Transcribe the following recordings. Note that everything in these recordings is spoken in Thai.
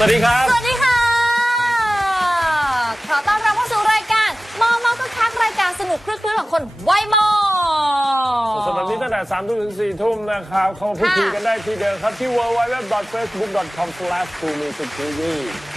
สวัสดีครับ สวัสดีค่ะ ขอต้อนรับเข้าสู่รายการมองมองก็คักรายการสนุกคลื่นๆของคนวัยมองสำหรับนี้ตั้งแต่3ทุ่มถึง4ทุ่มนะครับ เข้ามาพูดคุยกันได้ที่เดิมครับ ที่ www.facebook.com/2musictv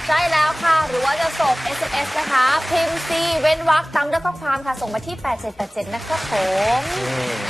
ใช่แล้วค่ะ หรือว่าจะส่ง SMS นะคะ พิมพ์ซีเว้นวรรคตามด้วยข้อความค่ะ ส่งมาที่ 8787 นะครับผม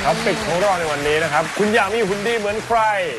ครับปิดของเราในวันนี้นะครับ คุณอยากมีหุ่นดีเหมือนใครนี่น้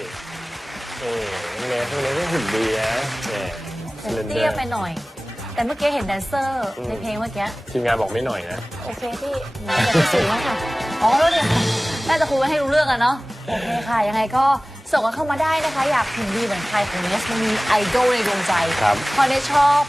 องเนสน้องเนสก็หุ่นดีนะเนี่ยเตี้ยไปหน่อย แต่เมื่อกี้เห็นแดนเซอร์อืมในเพลงเมื่อกี้ทีมงานบอกไม่หน่อยนะ โอเคพี่น่าจะไม่สูงมากค่ะอ๋อแล้วเนี่ยน่าจะคุยกันให้รู้เรื่องอะเนาะโอเคค่ะ ยังไงก็ส่งกันเข้ามาได้นะคะ อยากหุ่นดีเหมือนใครของเนสมันมีไอดอลในดวงใจครับ พอเนสชอบ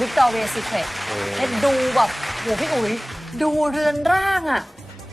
วิกตอเรียซีเครตอืม เนสดูแบบโหพี่อุ๋ยดูเรือนร่างอะ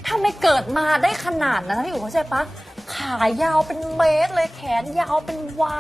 ถ้าไม่เกิดมาได้ขนาดนั้นนะพี่อุ๋ยเข้าใจปะ ขายาวเป็นเมตรเลยแขนยาวเป็นวา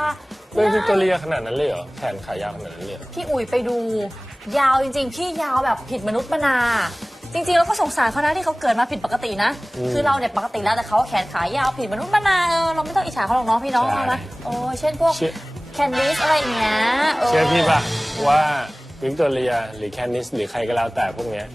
เป็นวิกตอเรียขนาดนั้นเลยเหรอแขนขายาวขนาดนั้นเลยเหรอพี่อุ๋ยไปดู ยาวจริง ๆ พี่ยาวแบบผิดมนุษย์มนา จริงๆเราก็สงสารเขานะที่เขาเกิดมาผิดปกตินะ คือเราเนี่ยปกติแล้วแต่เขาแขนขายาวผิดมนุษย์มนาเออเราไม่ต้องอิจฉาเขาหรอกเนาะพี่น้องเอานะโอ้เช่นพวกเชื่อแคนดิสอะไรอย่างเงี้ยเชื่อพี่ป่ะว่าวิกตอเรียหรือแคนิสหรือใครก็แล้วแต่พวกเนี้ย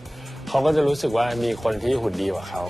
เขาก็จะรู้สึกว่ามีคนที่หุ่นดีกว่าเขา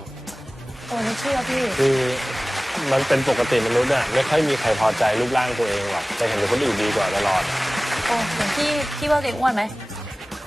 โอ้ไม่เชื่อพี่คือ มันเป็นปกติมนุษย์อะไม่ค่อยมีใครพอใจรูปร่างตัวเองหรอกจะเห็นคนอื่นดีกว่าตลอด โอ้เหมือนพี่พี่ว่าตัวเองอ้วนไหม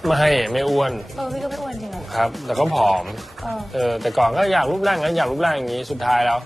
ไม่ไม่อ้วนเออพี่ก็ไม่อ้วนจริงอะครับแต่ก็ผอมเออเออแต่ก่อนก็อยากรูปร่างนั้นอยากรูปร่างอย่างนี้สุดท้ายแล้ว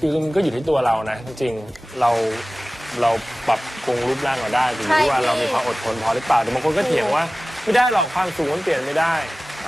คือมันก็อยู่ที่ตัวเรานะ จริงๆเราเราปรับปรุงรูปร่างเราได้แต่อยู่ที่ว่าเรามีความอดทนพอหรือเปล่าแต่บางคนก็เถียงว่า ไม่ได้หรอกความสูงมันเปลี่ยนไม่ได้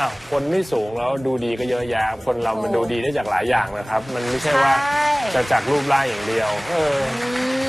อ้าวคนไม่สูงแล้วดูดีก็เยอะแยะ คนเรามันดูดีได้จากหลายอย่างนะครับ มันไม่ใช่ว่าใช่ จะจากรูปร่างอย่างเดียว เออ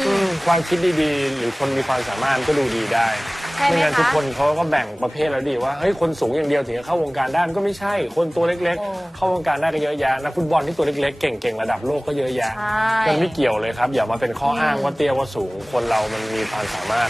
อือืมมความคิดดีๆ หรือคนมีความสามารถก็ดูดีได้ใช่ไหมไม่งั้นคะทุกคนเขาก็แบ่งประเภทแล้วดีว่าเฮ้ยคนสูงอย่างเดียวถึงจะเข้าวงการได้มันก็ไม่ใช่ คนตัวเล็ก โอ้ๆ เข้าวงการได้ก็เยอะแยะนักฟุตบอลที่ตัวเล็กๆเก่งๆระดับโลกก็เยอะแยะใช่ มันไม่เกี่ยวเลยครับ อย่ามาเป็นข้ออ้างว่าเตี้ยว่าสูง คนเรามันมีความสามารถ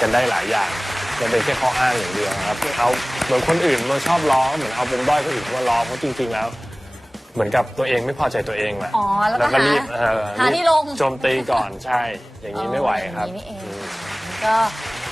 กันได้หลายอย่าง มันเป็นแค่ข้ออ้างอย่างเดียวครับเอาเหมือนคนอื่นมันชอบล้อเหมือนเอาเป็นด้อยคนอื่นมาล้อเพราะจริงๆแล้ว เหมือนกับตัวเองไม่พอใจตัวเองแหละอ๋อแล้วก็หารีบเอ่อหาที่ลงโจมตีก่อนใช่ อย่างนี้ไม่ไหวครับ อย่างนี้นี่เองก็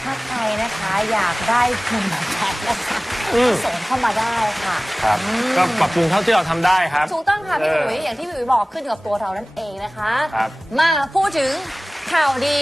ถ้าใครนะคะอยากได้หุ่นแบบนั้นนะคะอืม ส่งเข้ามาได้ค่ะครับอืมก็ปรับปรุงเท่าที่เราทำได้ครับ ถูกต้องค่ะพี่เอออุ๋ยอย่างที่พี่อุ๋ยบอกขึ้นอยู่กับตัวเรานั่นเองนะคะ ครับ มาพูดถึง ข่าวดี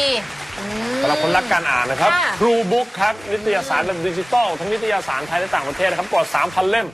อืมสำหรับคนรักการอ่านนะครับ ค่ะ ครูบุ๊กครับ นิตยสารแบบดิจิตอลทั้งนิตยสารไทยและต่างประเทศนะครับกว่า 3,000 เล่ม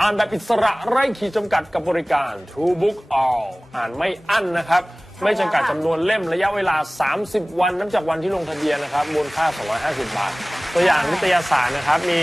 อ่านแบบอิสระไร้ขีดจำกัดกับบริการ True Book All อ่านไม่อั้นนะครับ ไม่จำกัดจำนวนเล่มระยะเวลา 30 วันนับจากวันที่ลงทะเบียนนะครับมูลค่า 250 บาท ตัวอย่างนิตยสารนะครับมี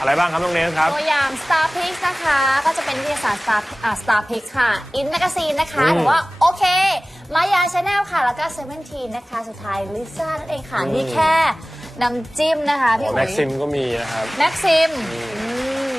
อะไรบ้างครับน้องเนสครับ ตัวอย่าง Star p i c นะคะ ก็จะเป็นนิตยสาร Star อ่า Star p i c ค่ะ In Magazine นะคะ อืมหรือว่าโอเค มายาชาแนลค่ะ แล้วก็ Seventeen นะคะ สุดท้ายลิซ่านั่นเองค่ะ อืม นี่แค่น้ำจิ้มนะคะพี่อ๋ออุ๋ยแม็กซิมก็มีนะครับ แม็กซิมอื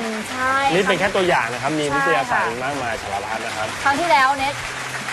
มใช่ นี่เป็นค่ะแค่ตัวอย่างนะครับ มีใช่นิตยสารค่ะอีกมากมายสารพัดนะครับ ครั้งที่แล้วเน็ต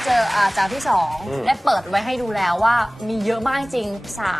เจออาจากที่สองอืม ได้เปิดไว้ให้ดูแล้วว่ามีเยอะมากจริง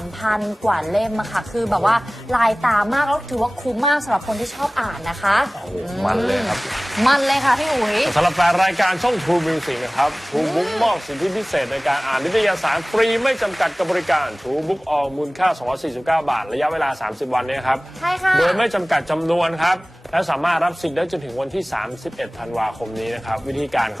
3,000 กว่าเล่มอะค่ะ คือแบบว่าลายตามากแล้วถือว่าคุ้มมากสำหรับคนที่ชอบอ่านนะคะโอ้โหมันเลยครับ มันเลยค่ะพี่อุ๋ย สำหรับแฟนรายการช่อง True Music นะครับ True Book มอบสิทธิพิเศษในการอ่านนิตยสารฟรีไม่จำกัดกับบริการ True Book All มูลค่า 249 บาท ระยะเวลา 30 วันเนี้ครับ ใช่ค่ะ โดยไม่จำกัดจำนวนครับ และสามารถรับสิทธิ์ได้จนถึงวันที่ 31 ธันวาคมนี้นะครับ วิธีการเข้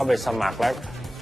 าไปสมัครและ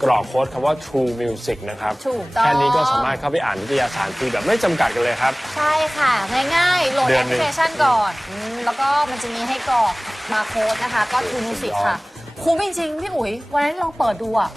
กรอกโค้ดคำว่า True Music นะครับ ถูกต้อง แค่นี้ก็สามารถเข้าไปอ่านนิตยสารฟรีแบบไม่จำกัดกันเลยครับ ใช่ค่ะ ง่ายๆ โหลดเดืแออนปหนึ่งพลิเคชันก่อนอืมแล้วก็มันจะมีให้กรอกมาโค้ดนะคะ ก็ทูมิวสิกค่ะ คุ้มจริงๆ พี่อุ๋ย วันนั้นลองเปิดดูอะ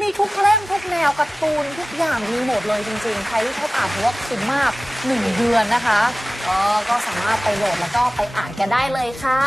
มีทุกเล่มทุกแนวการ์ตูนทุกอย่างมีหมดเลยจริงๆ ใครที่ชอบอ่านถือว่าคุ้มมาก 1 เดือนนะคะ เออก็สามารถไปโหลดแล้วก็ไปอ่านกันได้เลยค่ะ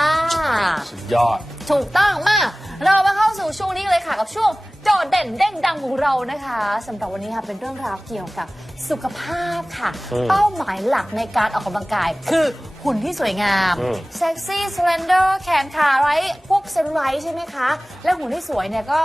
สุดยอด ถูกต้องมาก เรามาเข้าสู่ช่วงนี้เลยค่ะกับช่วงโจทย์เด่นเด้งดังของเรานะคะสำหรับวันนี้ค่ะเป็นเรื่องราวเกี่ยวกับสุขภาพค่ะ อืมเป้าหมายหลักในการออกกำลังกาย คือหุ่นที่สวยงามอืม เซ็กซี่สเลนเดอร์แขนขาไร้พวกเซลลูไลท์ใช่ไหมคะ และหุ่นที่สวยเนี่ยก็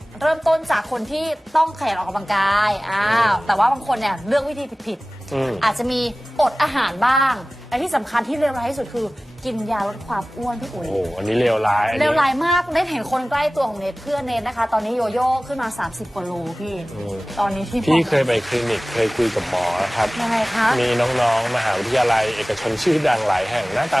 เริ่มต้นจากคนที่ต้องขยันออกกำลังกายอ้าวแต่ว่าบางคนเนี่ยเลือกวิธีผิดๆอืม อาจจะมีอดอาหารบ้าง และที่สำคัญที่เลวร้ายที่สุดคือ กินยาลดความอ้วนพี่อุ๋โอ้ย โหอันนี้เลวร้ายอันเร็นี้ วร้ายมากเนทเห็นคนใกล้ตัวของเนทเพื่อนเนทนะคะ ตอนนี้โยโย่ขึ้นมา 30 กว่าโลพี่ อืม ตอนนี้ที่พี่บอกเคยไปคลินิกเคยคุยกับหมอนะครับ ยังไงคะ มีน้องๆ มหาวิทยาลัย เอกชนชื่อดังหลายแห่งหน้าตา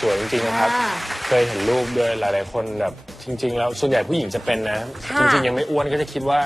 สวยๆ จริงๆ นะครับ อ่าเคยเห็นรูปด้วยหลายๆ คนแบบจริง ๆ แล้วส่วนใหญ่ผู้หญิงจะเป็นนะ ค่ะจริงๆ ยังไม่อ้วนก็จะคิดว่า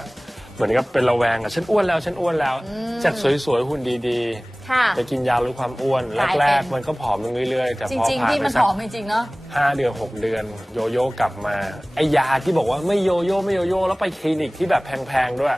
เหมือนกับเป็นระแวงอะฉันอ้วนแล้วฉันอ้วนแล้ว จากสวยๆหุ่นดีค่ะๆไปกินยาลดความอ้วนกลายเป็น แรกๆมันก็ผอมลงเรื่อยๆแต่จพอริง ผ่าๆ นพี่ไปมันสัผกอมจริงๆเนาะ ห้าเดือนหกเดือนโยโย่กลับมาไอ้ยาที่บอกว่าไม่โยโย่ไม่โยโย่แล้วไปคลินิกที่แบบแพงๆด้วย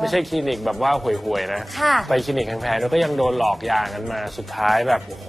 ไม่ใช่คลินิกแบบว่าห่วยๆนะ ค่ะ ไปคลินิกแพงๆแล้วก็ยังโดนหลอกยากันมาสุดท้ายแบบโอ้โห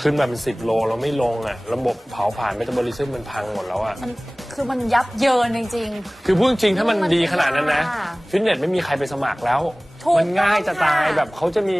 ขึ้นมาเป็นสิบโลแล้วไม่ลงอะ ระบบเผาผลาญเมตาบอลิซึมมันพังหมดแล้วอะ มันคือมันยับเยินจริง คือพูดจริงๆถ้ามันมันดีขนาดนั้นนะยากฟิตเนสไม่มีใครไปสมัครแล้ว ถูกมันง่ายจะตายต้องค่ะ แบบเขาจะมี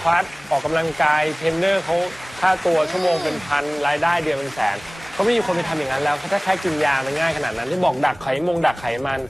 คลาสออกกำลังกายเทรนเนอร์เขาค่าตัวชั่วโมงเป็นพันรายได้เดือนเป็นแสนเขาไม่มีคนไปทำอย่างนั้นแล้วถ้าแค่กินยามันง่ายขนาดนั้นที่บอกดักไขมงดักไขมัน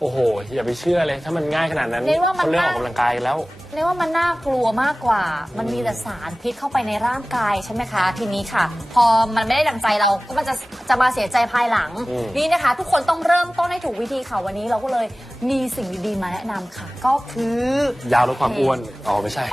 โอ้โห อย่าไปเชื่อเลย ถ้ามันง่ายขนาดนั้นเรียกว่ามันเขาเลิกอน่าอกกำลังกายแล้วๆเรียกว่ามันน่ากลัวมากกว่า มันมีแต่สารพิษเข้าไปในร่างกายใช่ไหมคะ ทีนี้ค่ะ พอมันไม่ได้ดังใจเราก็มันจะจะมาเสียใจภายหลัง อืม นี่นะคะ ทุกคนต้องเริ่มต้นให้ถูกวิธีค่ะวันนี้เราก็เลยมีสิ่งดีๆมาแนะนำค่ะ ก็คือยาลดความอ้วน อ๋อ ไม่ใช่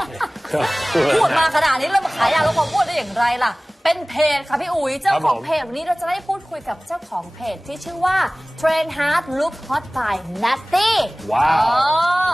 พูดมาขนาดนี้เรามาขายยาลดความอ้วนได้อย่างไรล่ะ เป็นเพจค่ะพี่อุ๋ยเจ้าครับของผมเพจวันนี้เราจะได้พูดคุยกับเจ้าของเพจที่ชื่อว่า Train Hard Look Hot by Natty ว้าวอ๋อ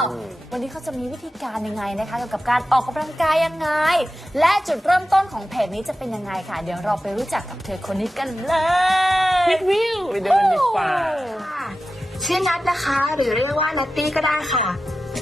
อมวันนี้เขาจะมีวิธีการยังไงนะคะเกี่ยวกับการออกกำลังกายยังไง และจุดเริ่มต้นของเพจนี้จะเป็นยังไงค่ะ เดี๋ยวเราไปรู้จักกับเธอคนนี้กันเลยวิววิวไปเดินดีกว่าค่ะชื่อนัทนะคะ หรือเรียกว่านัตตี้ก็ได้ค่ะ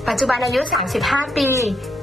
ปัจจุบันอายุ 35 ปี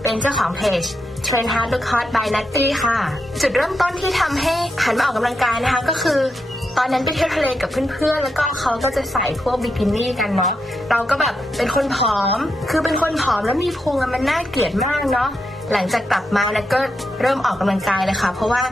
เป็นเจ้าของเพจ Train Hard Look Hot by Natty ค่ะ จุดเริ่มต้นที่ทำให้หันมาออกกำลังกายนะคะก็คือตอนนั้นไปเที่ยวทะเลกับเพื่อนๆ แล้วก็เขาก็จะใส่พวกบิกินี่กันเนาะ เราก็แบบเป็นคนผอม คือเป็นคนผอมแล้วมีพุงมันน่าเกลียดมากเนาะ หลังจากกลับมาแล้วก็เริ่มออกกำลังกายเลยค่ะ เพราะว่า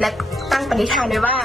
และตั้งปณิธานไว้ว่า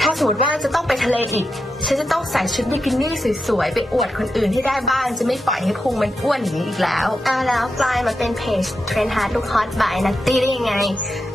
ถ้าสมมติว่าจะต้องไปทะเลอีก ฉันจะต้องใส่ชุดบิกินี่สวยๆ ไปอวดคนอื่นที่ได้บ้าง จะไม่ปล่อยให้พุงมันอ้วนอย่างนี้อีกแล้วอ่าแล้วกลายมาเป็นเพจ Trend Hard Look Hot by Natty ได้ยังไง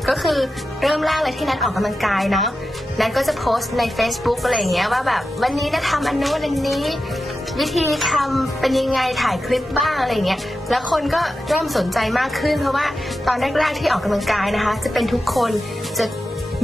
ก็คือเริ่มแรกเลยที่นัดออกกำลังกายเนาะนัดก็จะโพสต์ใน Facebook อะไรอย่างเงี้ยว่าแบบวันนี้นัดทำอันนู้นอันนี้ วิธีทำเป็นยังไงถ่ายคลิปบ้างอะไรอย่างเงี้ยแล้วคนก็เริ่มสนใจมากขึ้น เพราะว่าตอนแรกๆที่ออกกำลังกายนะคะ จะเป็นทุกคนจะ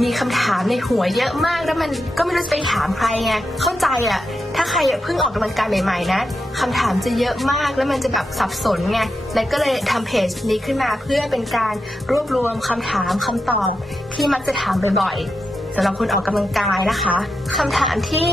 มีคำถามในหัวเยอะมากแล้วมันก็ไม่รู้จะไปถามใครไงเข้าใจอะถ้าใครเพิ่งออกกำลังกายใหม่ๆนะคำถามจะเยอะมากแล้วมันจะแบบสับสนไงแล้วก็เลยทำเพจนี้ขึ้นมาเพื่อเป็นการรวบรวมคำถามคำตอบที่มักจะถามบ่อยๆสำหรับคนออกกำลังกายนะคะคำถามที่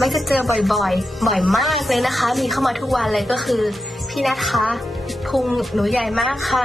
มักจะเจอบ่อยๆ บ่อยมากเลยนะคะ มีเข้ามาทุกวันเลยก็คือ พี่นัทคะพุงหนูใหญ่มากค่ะ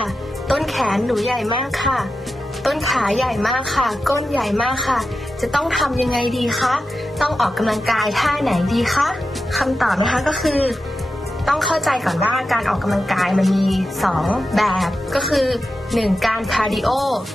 ต้นแขนหนูใหญ่มากค่ะ ต้นขาใหญ่มากค่ะ ก้นใหญ่มากค่ะ จะต้องทำยังไงดีคะ ต้องออกกำลังกายท่าไหนดีคะคำตอบนะคะก็คือ ต้องเข้าใจก่อนว่าการออกกำลังกายมันมี 2 แบบก็คือ 1. การคาร์ดิโอ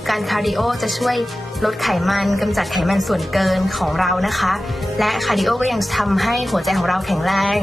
การคาร์ดิโอจะช่วยลดไขมันกำจัดไขมันส่วนเกินของเรานะคะ และคาร์ดิโอก็ยังทำให้หัวใจของเราแข็งแรง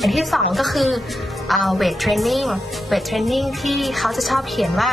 อันที่ 2 ก็คือ เวทเทรนนิ่งเวทเทรนนิ่งที่เขาจะชอบเขียนว่า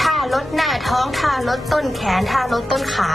ท่าลดหน้าท้องท่าลดต้นแขนท่าลดต้นขา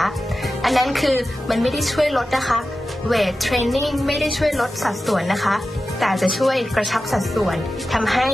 อันนั้นคือมันไม่ได้ช่วยลดนะคะเวทเทรนนิ่งไม่ได้ช่วยลดสัดส่วนนะคะ แต่จะช่วยกระชับสัดส่วนทำให้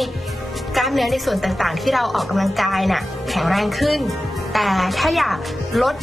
กล้ามเนื้อในส่วนต่างๆ ที่เราออกกำลังกายน่ะแข็งแรงขึ้น แต่ถ้าอยากลด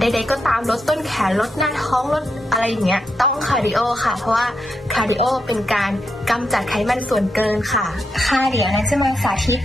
ใดๆก็ตามลดต้นแขนลดหน้าท้องลดอะไรอย่างเงี้ยต้องคาร์ดิโอค่ะ เพราะว่าคาร์ดิโอเป็นการกำจัดไขมันส่วนเกินค่ะ ค่ะเดี๋ยวนะจะมาสาธิต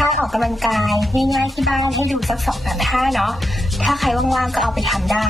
ท่าออกกำลังกายง่ายๆที่บ้านให้ดูสักสองสามท่าเนาะถ้าใครว่างๆก็เอาไปทำได้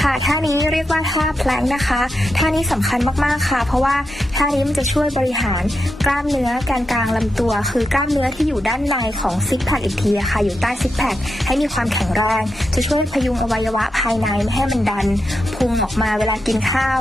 ค่ะท่านี้เรียกว่าท่าแพลงนะคะท่านี้สำคัญมากๆค่ะ เพราะว่าท่านี้มันจะช่วยบริหารกล้ามเนื้อแกนกลางลำตัว คือกล้ามเนื้อที่อยู่ด้านในของซิกแพคอีกทีค่ะอยู่ใต้ซิกแพคให้มีความแข็งแรง จะช่วยพยุงอวัยวะภายในไม่ให้มันดันพุงออกมาเวลากินข้าว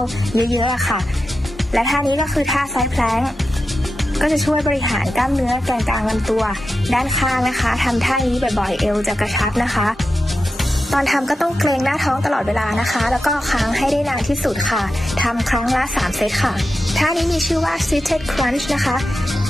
เยอะๆค่ะ และท่านี้ก็คือท่าไซด์แพลง ก็จะช่วยบริหารกล้ามเนื้อกนกลางลำตัว ด้านข้างนะคะทำท่านี้บ่อยๆเอวจะกระชับนะคะ ตอนทำก็ต้องเกรงหน้าท้องตลอดเวลานะคะ แล้วก็ค้างให้ได้นานที่สุดค่ะทำครั้งละ 3 เซตค่ะท่านี้มีชื่อว่า seated crunch นะคะ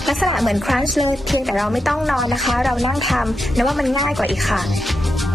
ลักษณะเหมือน crunch เลยเพียงแต่เราไม่ต้องนอนนะคะ เรานั่งทำนะว่ามันง่ายกว่าอีกค่ะ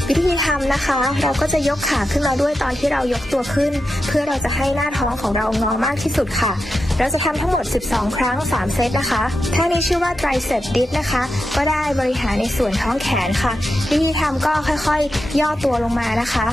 วิธีทำนะคะ เราก็จะยกขาขึ้นมาด้วยตอนที่เรายกตัวขึ้น เพื่อเราจะให้หน้าท้องของเรางอมากที่สุดค่ะ เราจะทำทั้งหมด 12 ครั้ง 3 เซตนะคะท่านี้ชื่อว่า tricep dip นะคะ ก็ได้บริหารในส่วนท้องแขนค่ะวิธีทำก็ค่อยๆ ย่อตัวลงมานะคะ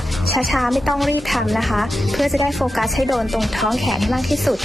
ช้าๆ ไม่ต้องรีบทำนะคะ เพื่อจะได้โฟกัสให้โดนตรงท้องแขนให้มากที่สุด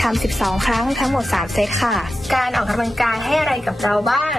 ทำ12 ครั้งทั้งหมด 3 เซตค่ะ การออกกำลังกายให้อะไรกับเราบ้าง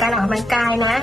การออกกำลังกายนะ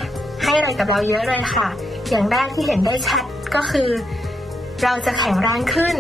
ให้อะไรกับเราเยอะเลยค่ะ อย่างแรกที่เห็นได้ชัดก็คือ เราจะแข็งแรงขึ้น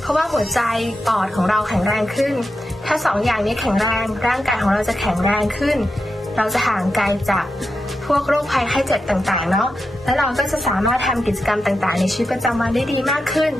เพราะว่าหัวใจปอดของเราแข็งแรงขึ้น ถ้าสองอย่างนี้แข็งแรง ร่างกายของเราจะแข็งแรงขึ้น เราจะห่างไกลจากพวกโรคภัยไข้เจ็บต่างๆ เนาะ แล้วเราก็จะสามารถทำกิจกรรมต่างๆ ในชีวิตประจำวันได้ดีมากขึ้น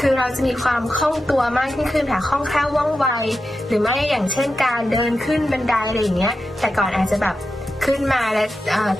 คือเราจะมีความคล่องตัวมากยิ่งขึ้นค่ะ คล่องแคล่วว่องไว หรือไม่อย่างเช่นการเดินขึ้นบันไดอะไรอย่างเงี้ย แต่ก่อนอาจจะแบบขึ้นมาแล้ว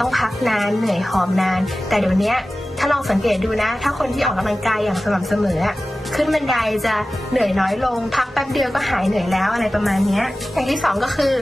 ต้องพักนาน เหนื่อยหอบนาน แต่เดี๋ยวเนี้ยถ้าลองสังเกตดูนะ ถ้าคนที่ออกกำลังกายอย่างสม่ำเสมออะ ขึ้นบันไดจะเหนื่อยน้อยลง พักแป๊บเดียวก็หายเหนื่อยแล้วอะไรประมาณนี้อย่างที่สองก็คือ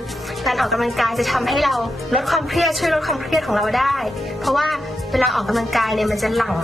การออกกำลังกายจะทำให้เราลดความเครียดช่วยลดความเครียดของเราได้ เพราะว่าเวลาออกกำลังกายเนี่ยมันจะหลั่ง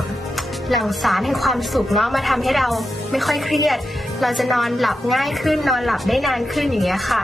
หลั่งสารแห่งความสุขเนาะมาทำให้เราไม่ค่อยเครียด เราจะนอนหลับง่ายขึ้นนอนหลับได้นานขึ้นอย่างเงี้ยค่ะ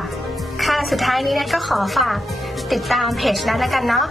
ค่ะสุดท้ายนี้นะก็ขอฝากติดตามเพจนั้นแล้วกันเนาะ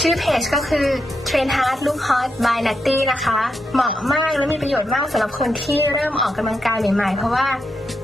ชื่อเพจก็คือ Train Hard Look Hot by Natty นะคะ เหมาะมากและมีประโยชน์มากสำหรับคนที่เริ่มออกกำลังกายใหม่ๆ เพราะว่า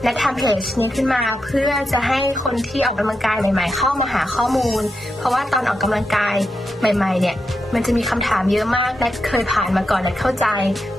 นัททำเพจนี้ขึ้นมาเพื่อจะให้คนที่ออกกำลังกายใหม่ ๆ เข้ามาหาข้อมูล เพราะว่าตอนออกกำลังกายใหม่ ๆ เนี่ย มันจะมีคำถามเยอะมากนัทเคยผ่านมาก่อนนัทเข้าใจ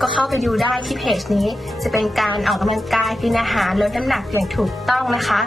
ก็เข้าไปดูได้ที่เพจนี้ จะเป็นการออกกำลังกายกินอาหารลดน้ำหนักอย่างถูกต้องนะคะ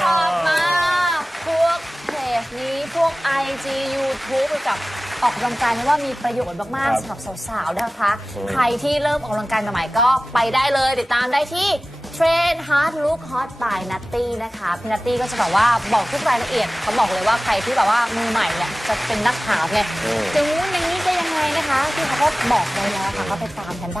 ชอบมาก พวกเพจนี้ พวก IG YouTube เกี่ยวกับออกกำลังกายนี่ว่ามีประโยชน์มากครัๆบสำหรับสาวๆนะคะอืมใครที่เริ่มออกกำลังกายใหม่ๆก็ไปได้เลยติดตามได้ที่ Train Hard Look Hot by Natty นะคะพี่นัตตี้ก็จะแบบว่าบอกทุกรายละเอียดเขาบอกเลยว่าใครที่แบบว่ามือใหม่เนี่ยจะเป็นนักข่าวไงอืมจะงู้นอย่างนี้จะยังไงนะคะที่เขาก็บอกไว้แล้วค่ะก็ไปตามกันไ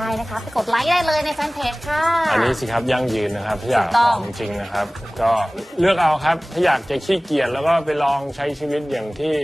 ด้นะคะไปกดไลค์ได้เลยในแฟนเพจค่ะ อันนี้สิครับยั่งยืนนะครับถ้าอยากถูกต้องลองจริงๆนะครับ ก็เลือกเอาครับถ้าอยากจะขี้เกียจแล้วก็ไปลองใช้ชีวิตอย่างที่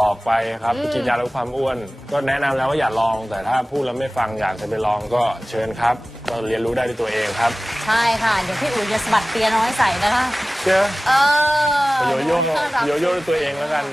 บอกไปครับไปกินยาลดความอ้วน ก็แนะนำแล้วว่าอย่าลอง แต่ถ้าพูดแล้วไม่ฟังอยากจะไปลองก็เชิญครับ ก็เรียนรู้ได้ด้วยตัวเองครับใช่ค่ะ เดี๋ยวพี่อุ๋ยจะสะบัดเตียน้อยใส่นะคะเชื่อเออไปโยโย่น่ารักโยโย่ด้วยตัวเองแล้วกัน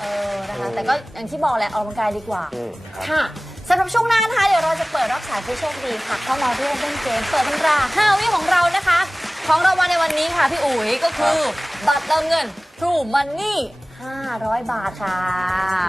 เออนะคะแต่ก็อย่างที่บอกแหละออกกำลังกายดีกว่า อืมครับ ค่ะสำหรับช่วงหน้านะคะ เดี๋ยวเราจะเปิดรับสายผู้โชคดีค่ะเข้ามาร่วมเล่นเกมเปิดตำรา5วิของเรานะคะ ของเรามาในวันนี้ค่ะพี่อุ๋ยก็คือ บัตรเติมเงิน True Money 500 บาทค่ะ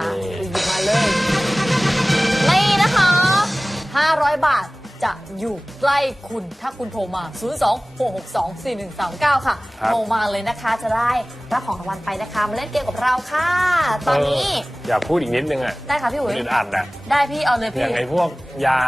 นี่หยิบมาเลย นี่นะคะ 500 บาทจะอยู่ใกล้คุณถ้าคุณโทรมา 026624139 ค่ะ ครับ โทรมาเลยนะคะ จะได้รับของรางวัลไปนะคะ มาเล่นเกมกับเราค่ะ ตอนนี้เอออย่าพูดอีกนิดนึงอะได้ค่ะพี่อุ๋ย อึดอัดอะได้พี่เอาเลยอพี่ ย่างไอ้พวกยา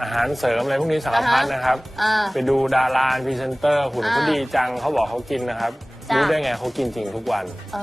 อาหารเสริมอะไรพวกนี้สารพัดอ่าฮะนะครับ อ่าไปดูดาราพรีเซนเตอร์หุ่นเขาอ่าดีจังเขาบอกเขากินนะครับ จ้ะ รู้ได้ไงเขากินจริงทุกวัน เอ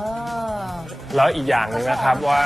อ แล้วอีกอย่างหนึ่งนะครับว่า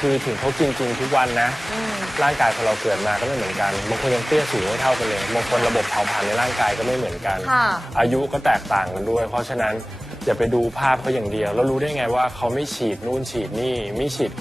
คือถึงเขากินจริงทุกวันนะ อืม ร่างกายของเราเกิดมาก็ไม่เหมือนกัน บางคนยังเตี้ยสูงไม่เท่ากันเลย บางคนระบบเผาผลาญในร่างกายก็ไม่เหมือนกัน ค่ะ อายุก็แตกต่างกันด้วย เพราะฉะนั้นอย่าไปดูภาพเขาอย่างเดียว แล้วรู้ได้ไงว่าเขาไม่ฉีดนู่นฉีดนี่ไม่ฉีด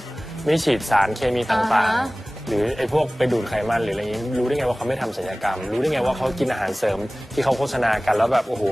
ไม่ฉีดสารเคมีต่างอ่าฮะ ๆ หรือไอ้พวกไปดูดไขมันหรืออะไรอย่างนี้ รู้ได้ไงว่าเขาไม่ทำศัลยกรรม รู้ได้ไงว่าเขากินอาหารเสริมที่เขาโฆษณากันแล้วแบบโอ้โห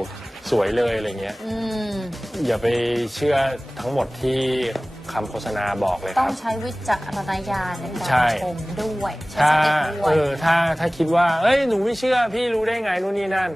สวยเลยอะไรเงี้ยอืมอย่าไปเชื่อทั้งหมดที่คำโฆษณาบอกเลยต้อคงรับ ใช้วิจารณญาณในการใช่ชมด้วยใช้ถ้าสติด้วเอย อถ้าถ้าคิดว่า เอ้ยหนูไม่เชื่อพี่รู้ได้ไงนู่นนี่นั่น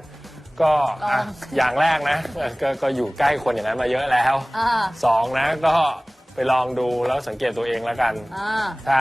ก็อะลอง อย่างแรกนะเออก็ก็อยู่ใกล้คนอย่างนั้นมาเยอะแล้ว อ่า สองนะก็ ไปลองดูแล้วสังเกตตัวเองแล้วกัน อ่า ถ้า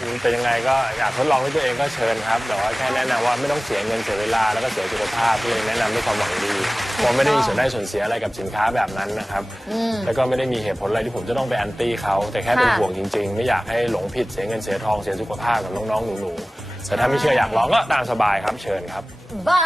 มันเป็นยังไงก็อยากทดลองด้วยตัวเองก็เชิญครับแต่ว่าแค่แนะนำว่าไม่ต้องเสียเงินเสียเวลาแล้วก็เสียสุขภาพเลยแนะนำด้วยความหวังดีเพราะไม่ได้มีส่วนได้ส่วนเสียอะไรกับสินค้าแบบนั้นนะครับอืมแล้วก็ไม่ได้มีเหตุผลอะไรที่ผมจะต้องไปแอนตี้เขาแต่แค่เป็นค่ะ ห่วงจริงๆ ไม่อยากให้หลงผิดเสียเงินเสียทองเสียสุขภาพกับน้องๆหนูๆแต่ถ้าไม่เชื่ออยากลองก็ตามสบายครับเชิญครับบา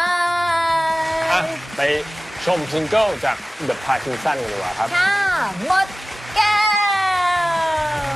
อะย ไปชมซิงเกิลจาก The Parkinson กันดีกว่าครับ ค่ะ หมดแก้ว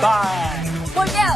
บายหมดแก้ว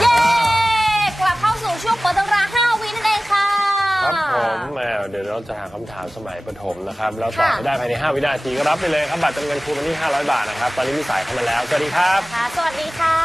เย้กลับเข้าสู่ช่วงเปิดตำรา5วินั่นเองำถามสมัยประถมนะครับ แล้วตอบค่ะ ให้ได้ภายใน 5 วินาทีก็รับไปเลยครับบัตรจำเงินคูณวันนี้500 บาทนะครับ ตอนนี้มีสายเข้ามาแล้ว สวัสดีครับค่ะ สวัสดีค่ะ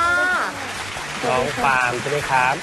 น้องปาล์มใช่ไหมครับ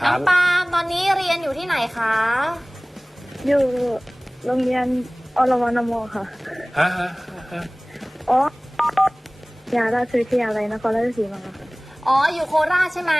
ค่ะคน้อรังบปาล์มตอนนี้เรียนอยู่ที่ไหนคะ อยู่โรงเรียนอรวนมค่ะ ฮะฮะฮะอ๋อยาราชวิทยาลัยนครราชสีมาค่ะอ๋อ อยู่โคราชใช่ไหม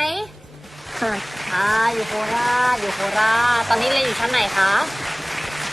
ค่ะอ่าอยู่โคราช อยู่โคราช ตอนนี้เรียนอยู่ชั้นไหนคะ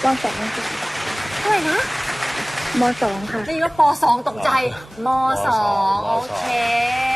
มสองค่ะเท่าไหร่นะมสองค่ะได้ยินว่าปสองตกใจมสองมสองโอเค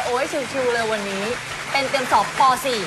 โอ้ยชิวๆเลยวันนี้ เป็นเตรียมสอบปสี่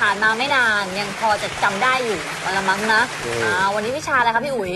ผ่านมาไม่นานยังพอจะจำได้อยู่วันละมั้งนะอ่าวันนี้วิชาอะไรคะพี่อุ๋ย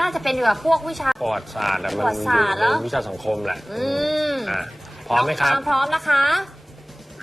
น่าจะเป็นเกี่ยวกับพวกวิชา ประวัติศาสตร์อะมันประวัติศาสตร์แล้ววิชาสังคมแหละอืมอะพร้อมไหมครับ น้งปาล์พร้อมนะคะ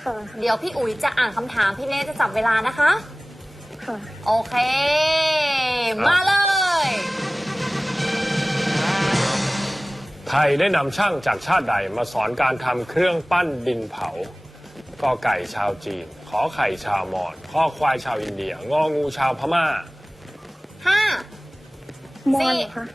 ค่ะเดี๋ยวพี่อุ๋ยจะอ่านคำถามพี่เน่จะจับเวลานะคะ ค่ะโอเค มาเลย ไทยได้นำช่างจากชาติใดมาสอนการทำเครื่องปั้นดินเผา ก็ไก่ชาวจีน ขอไข่ชาวมอญข้อควายชาวอินเดีย งองูชาวพม่า ห้ามอนสี่เหรอคะ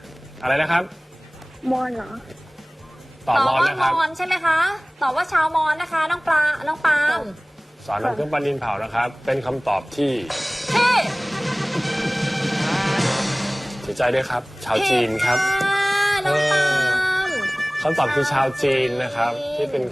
อะไรนะครับ มอนเหรอตอบตอบมอนว่านะครับมอนใช่ไหมคะ ตอบว่าชาวมอนนะคะ น้องปลา น้องปาล์มสอนทำเครื่องปั้นดินเผานะครับ เป็นคำตอบที่พี่เสียใจด้วยครับ ชาวจีนครับผิดค่ะน้องปาล์ม คำตอบคือชาวจีนนะครับ ที่เป็น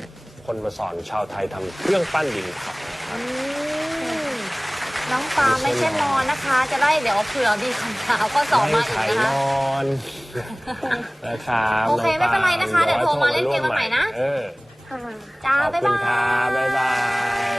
คนมาสอนชาวไทยทำเครื่องปั้นดินเผานะครับอืมน้องปาล์มไม่ใช่มอนนะคะ จะได้เดี๋ยวเผื่อมีคำถามก็สอบมาอีกไข่นะคะนอนนะครับโอเคน้งไม่เป็นไรนะคะปล์เดี๋ยวโทรมาเล่นเกมกันใหม่นะ เออค่ะ จ้า ขอบบ๊ายคุณบาครับยบ๊ายบาย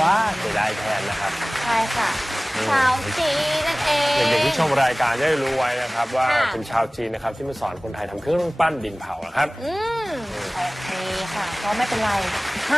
ว้าเสียดายแทนนะครับ ใช่ค่ะ อืมชาวจีนนั่นเอง เด็กๆที่ชมรายการจะได้รู้ไว้นะครับว่าค่ะ เป็นชาวจีนนะครับที่มาสอนคนไทยทำเครื่องปั้นดินเผานะครับ อืมโอเคค่ะ ก็ไม่เป็นไร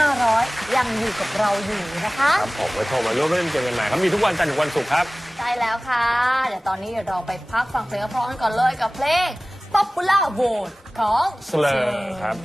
500 ยังอยู่กับเราอยู่นะคะ ครับผมไว้โทรมาร่วมเล่นเกมกันใหม่ครับมีทุกวันจันทร์ถึงวันศุกร์ครับ ใช่แล้วค่ะ เดี๋ยวตอนนี้เดี๋ยวเราไปพักฟังเพลงเพราะๆกันก่อนเลยกับเพลง Popular Vote ของ Slur ครับครับ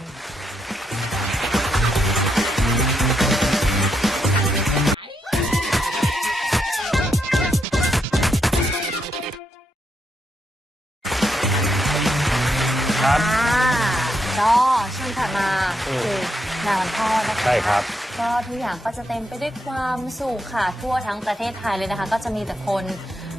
ใช่ครับ ก็ทุกอย่างก็จะเต็มไปด้วยความสุขค่ะ ทั่วทั้งประเทศไทยเลยนะคะ ก็จะมีแต่คน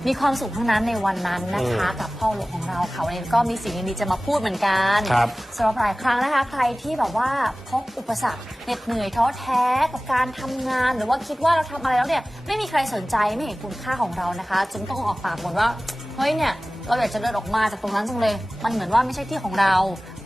มีความสุขทั้งนั้นในวันนั้นนะคะ กับพ่อหลวงของเราค่ะวันนี้ก็มีสิ่งดีๆจะมาพูดเหมือนกันครับสำหรับหลายครั้งนะคะ ใครที่แบบว่าพบอุปสรรคเหน็ดเหนื่อยท้อแท้กับการทำงาน หรือว่าคิดว่าเราทำอะไรแล้วเนี่ยไม่มีใครสนใจไม่เห็นคุณค่าของเรานะคะจนต้องออกปากบ่นว่าเฮ้ยเนี่ยเราอยากจะเดินออกมาจากตรงนั้นจังเลย มันเหมือนว่าไม่ใช่ที่ของเรา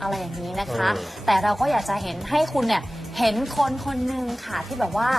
อะไรอย่างนี้นะคะอืมแต่เราก็อยากจะเห็นให้คุณเนี่ย เห็นคนคนหนึ่งค่ะที่แบบว่า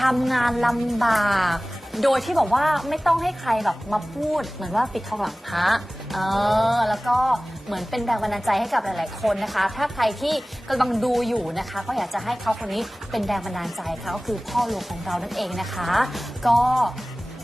ทำงานลำบาก โดยที่แบบว่าไม่ต้องให้ใครแบบมาพูด เหมือนว่าปิดทองหลังพระเออแล้วก็เหมือนเป็นแรงบันดาลใจให้กับหลาย ๆ คนนะคะ ถ้าใครที่กำลังดูอยู่นะคะ ก็อยากจะให้เขาคนนี้เป็นแรงบันดาลใจค่ะก็คือพ่อหลวงของเรานั่นเองนะคะ ก็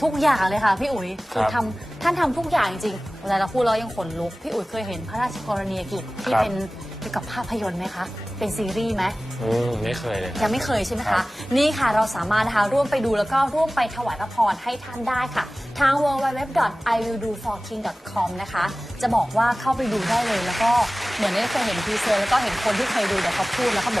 ทุกอย่างเลยค่ะพี่อุ๋ยครับทำท่านทำทุกอย่างจริงๆเวลาเราพูดแล้วยังขนลุกพี่อุ๋ยเคยเห็นพระราชกรณียกิจที่ครับ เป็นเกี่ยวกับภาพยนตร์ไหมคะ เป็นซีรีส์ไหมอืมไม่เคยเลยครับ ยังไม่เคยใช่ไหมครัคะ บ นี่ค่ะเราสามารถนะคะร่วมไปดูแล้วก็ร่วมไปถวายพระพรให้ท่านได้ค่ะ ทาง www.iwilldoforking.com นะคะ จะบอกว่าเข้าไปดูได้เลยแล้วก็เหมือนได้เคยเห็นทีเซอร์แล้วก็เห็นคนที่เคยดูเดี๋ยวเขาพูดแล้วเขาบ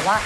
อกว่า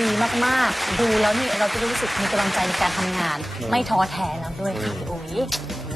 ดีมากๆ ดูแล้วนี่เราจะรู้สึกมีกำลังใจในการทำงาน ไม่ท้อแท้แล้วด้วยค่ะพี่อุ๋ย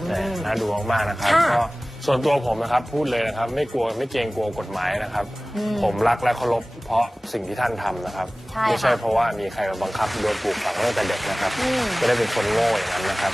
แต่อืม น่าดูมากๆนะครับค่ะ ก็ ส่วนตัวผมนะครับพูดเลยนะครับ ไม่กลัวไม่เกรงกลัวกฎหมายนะครับ อืมผมรักและเคารพเพราะสิ่งที่ท่านทำนะครับ ใช่ไม่ใช่ค่ะเพราะว่ามีใครมาบังคับโดนปลูกฝังมาตั้งแต่เด็กนะครับอืม ไม่ได้เป็นคนโง่อย่างนั้นนะครับ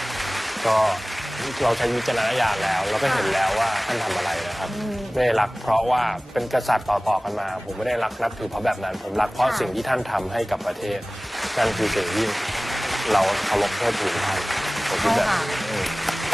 ก็เราใช้วิจารณญาณแล้ว เราก็เห็นแล้วว่าท่านทำอะไรนะครับอืมไม่ได้รักเพราะว่าเป็นกษัตริย์ต่อๆกันมา ผมไม่ได้รักนับถือเพราะแบบนั้น ผมรักเพราะค่ะ สิ่งที่ท่านทำให้กับประเทศนั่นคือสิ่งที่เราเคารพเทิดทูนท่านผมคิดแบบนี้อืม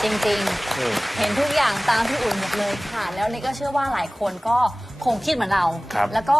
จริงอืมๆเห็นทุกอย่างตามพี่อุ่นหมดเลยค่ะ แล้วนี่ก็เชื่อว่าหลายคนก็คงคิดเหมือนเรา ครับแล้วก็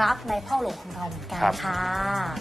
รักในพ่อหลวงของเราเหมือนกันครับ ค่ะ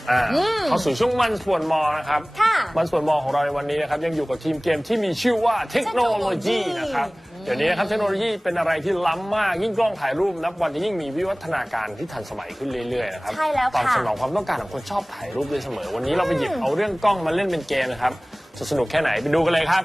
อ่าอืมเข้าสู่ช่วงมันส่วนมอนะครับ ค่ะมันส่วนมอของเราในวันนี้นะครับยังอยู่กับทีมเกมที่มีชื่อว่าเทคโนโลยีนะครับเดี๋ยวนี้นะครับเทคโนโลยีเป็นอะไรที่ล้ำมากยิ่งกล้องถ่ายรูปนับวันจะยิ่งมีวิวัฒนาการที่ทันสมัยขึ้นเรื่อยๆนะครับใช่แล้วค่ะตอบสนองความต้องการของคนชอบถ่ายรูปด้วยเสมอ วันนี้เราไปหยิบเอาเรื่องกล้องมาเล่นเป็นเกมนะครับจะสนุกแค่ไหนไปดูกันเลยครับ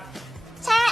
แชะ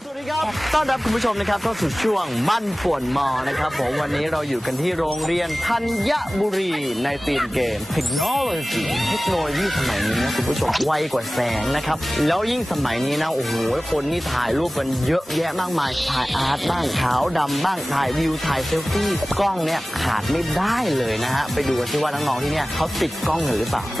สวัสดีครับ ต้อนรับคุณผู้ชมนะครับเข้าสู่ช่วงมั่นป่วนมอนะครับผมวันนี้เราอยู่กันที่โรงเรียนธัญบุรีในตีมเกมเทคโนโลยีเทคโนโลยีสมัยนี้นะคุณผู้ชมไวกว่าแสงนะครับ แล้วยิ่งสมัยนี้นะ โอ้โห คนนี่ถ่ายรูปกันเยอะแยะมากมาย ถ่ายอาร์ตบ้างขาวดำบ้างถ่ายวิวถ่ายเซลฟี่กล้องเนี่ยขาดไม่ได้เลยนะฮะไปดูกันซิว่าน้องๆที่เนี่ยเขาติดกล้องกันหรือเปล่าไป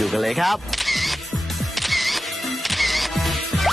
ดูกันเลยครับ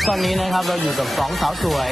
ตอนนี้นะครับเราอยู่กับสองสาวสวย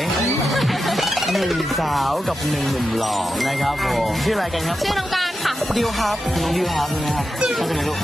หนึ่งสาวกับหนึ่งหนุ่มหล่อนะครับผมชื่ออะไรกันครับชื่อน้องการค่ะดิวครับน้องดิวครับใช่ไหมครับใช่ไหมลูก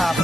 ครับ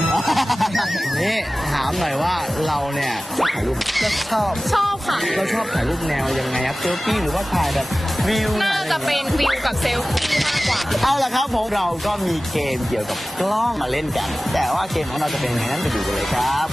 นี่ถามหน่อยว่าเราเนี่ยชอบถ่ายรูปก็ชอบ ชอบค่ะ เราชอบถ่ายรูปแนวยังไงครับเซลฟี่หรือว่าถ่ายแบบวิวน่าจะเป็นวิวกับเซลฟี่มากกว่า เอาละครับผมเราก็มีเกมเกี่ยวกับกล้องมาเล่นกัน แต่ว่าเกมของเราจะเป็นยังไงนั้นไปดูกันเลยครับ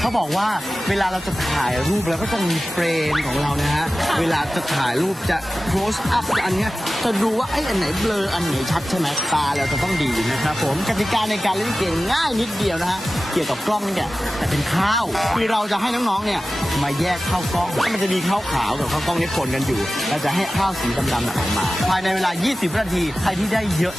เขาบอกว่าเวลาเราจะถ่ายรูปแล้วก็จะมีเฟรมของเรานะฮะ เวลาจะถ่ายรูปจะ close up อันเนี้ยจะดูว่าไอ้อันไหนเบลออันไหนชัดใช่ไหมตาเราจะต้องดีนะครับผมกติกาในการเล่นเกมง่ายนิดเดียวนะฮะ เกี่ยวกับกล้องนี่เนี่ยแต่เป็นข้าวคือเราจะให้น้องๆเนี่ยมาแยกข้าวกล้องมันจะมีข้าวขาวกับข้าวกล้องนี่ปนกันอยู่เราจะให้ข้าวสีดำๆออกมา ภายในเวลา 20 นาทีใครที่ได้เยอะ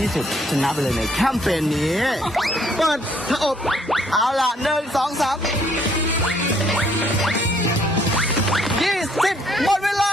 ที่สุดชนะไปเลยในแคมเปญนี้เปิดถ้าอบเอาล่ะหนึ่งสองสาม20หมดเวลา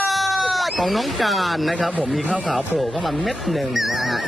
ของน้องการนะครับ ผมมีข้าวขาวโผล่เข้ามาเม็ดหนึ่งนะฮะ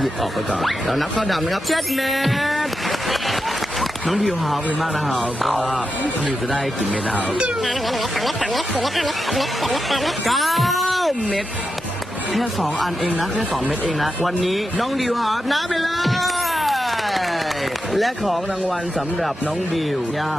หยิบออกไปก่อนแล้วนับข้าวดำนะครับเจ็ดเม็ด น้องดิวฮาวเป็นมากนะครับก็ดิวจะได้กี่เม็ดนะครับเก้าเม็ดแค่สองอันเองนะ แค่สองเม็ดเองนะ วันนี้น้องดิวฮาวนะไปเลย และของรางวัลสำหรับน้องดิวย่า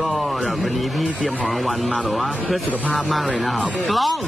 ก็แบบวันนี้พี่เตรียมของรางวัลมาแบบว่า เพื่อสุขภาพมากเลยนะครับ กล้อง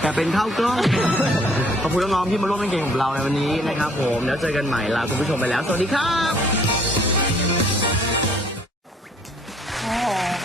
แต่เป็นข้าวกล้องขอบคุณน้องๆที่มาร่วมเล่นเกมกับเราในวันนี้นะครับผม แล้วเจอกันใหม่ลาคุณผู้ชมไปแล้ว สวัสดีครับ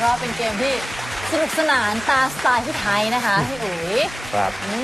ก็เป็นเกมที่สนุกสนานตามสไตล์พี่ไทยนะคะพี่อุ๋ยครับ อื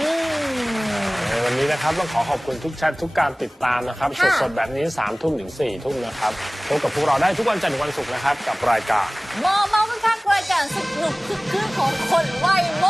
ม ในวันนี้นะครับต้องขอขอบคุณทุกแชททุกการติดตามนะครับ ค่ะ สดๆแบบนี้3ามทุ่มถึง4ี่ทุ่มนะครับพบกับพวกเราได้ทุกวันจันทร์ถึงวันศุกร์นะครับ กับรายการมอเมาส์ข้างๆรายการสนุกคึกคืนของคนไหวโม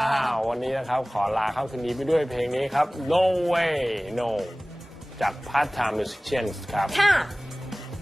อ้าววันนี้นะครับ ขอลาเข้าคืนนี้ไปด้วยเพลงนี้ครับ No Way No จาก Part Time Musicians ครับ ค่ะ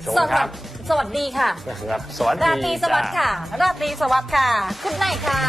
ชมสควัรัสบดีสวัสดีค่ะนะครับสวัสดีราตรีสวัสดิ์จ้าค่ะ ราตรีสวัสดิ์ค่ะ คุณนายค่ะ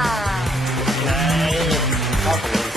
ในเข้าถึง